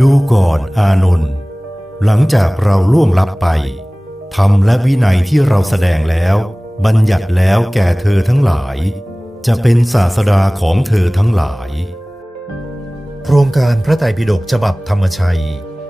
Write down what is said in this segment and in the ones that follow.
ดูก่อนอานนท์หลังจากเราล่วงลับไปธรรมและวินัยที่เราแสดงแล้ว บัญญัติแล้วแก่เธอทั้งหลาย จะเป็นศาสดาของเธอทั้งหลาย โครงการพระไตรปิฎกฉบับธรรมชัย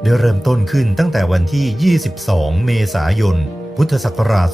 ได้เริ่มต้นขึ้นตั้งแต่วันที่ 22 เมษายน พุทธศักราช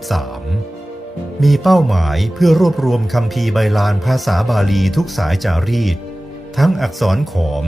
2553 มีเป้าหมายเพื่อรวบรวมคำพีใบลานภาษาบาลีทุกสายจารีต ทั้งอักษรขอม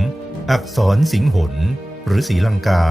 อักษรสิงหนหรือศรีลังกา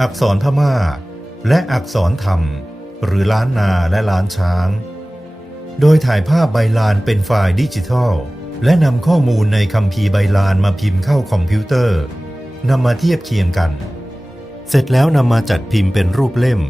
อักษรพม่า และอักษรธรรม หรือล้านนาและล้านช้าง โดยถ่ายภาพใบลานเป็นไฟล์ดิจิทัล และนำข้อมูลในคำพีร์ใบลานมาพิมพ์เข้าคอมพิวเตอร์นำมาเทียบเคียงกัน เสร็จแล้วนำมาจัดพิมพ์เป็นรูปเล่ม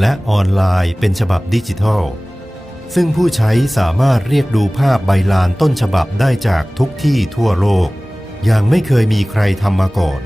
และออนไลน์เป็นฉบับดิจิทัล ซึ่งผู้ใช้สามารถเรียกดูภาพใบลานต้นฉบับได้จากทุกที่ทั่วโลก อย่างไม่เคยมีใครทำมาก่อน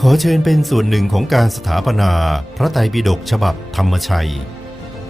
ขอเชิญเป็นส่วนหนึ่งของการสถาปนาพระไตรปิฎกฉบับธรรมชัย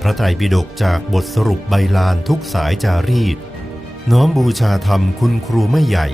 พระไตรปิฎกจากบทสรุปใบลานทุกสายจารีต น้อมบูชาธรรมคุณครูไม่ใหญ่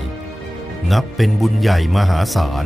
นับเป็นบุญใหญ่มหาศาล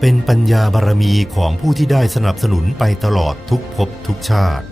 เป็นปัญญาบารมีของผู้ที่ได้สนับสนุนไปตลอดทุกภพทุกชาติ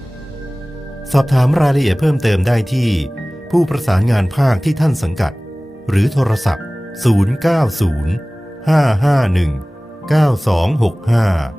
สอบถามรายละเอียดเพิ่มเติมได้ที่ ผู้ประสานงานภาคที่ท่านสังกัด หรือโทรศัพท์ 090 551 9265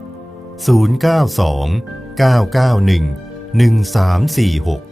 092 991 1346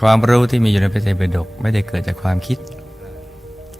ความรู้ที่มีอยู่ในพระไตรปิฎกไม่ได้เกิดจากความคิด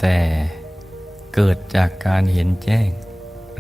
แต่เกิดจากการเห็นแจ้ง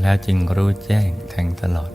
แล้วจึงรู้แจ้งแทงตลอด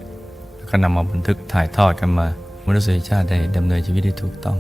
แล้วก็นำมาบันทึกถ่ายทอดกันมา มนุษยชาติได้ดำเนินชีวิตที่ถูกต้อง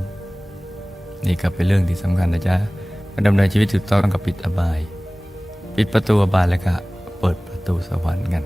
นี่ก็เป็นเรื่องที่สำคัญนะจ๊ะ มาดำเนินชีวิตถูกต้องกับปิดอบาย ปิดประตูอบายแล้วก็เปิดประตูสวรรค์กัน